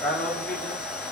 sacarlo un poquito.